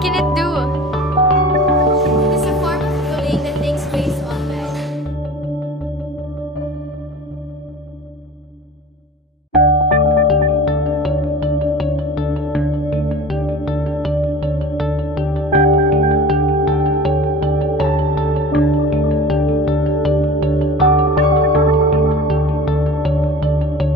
kilit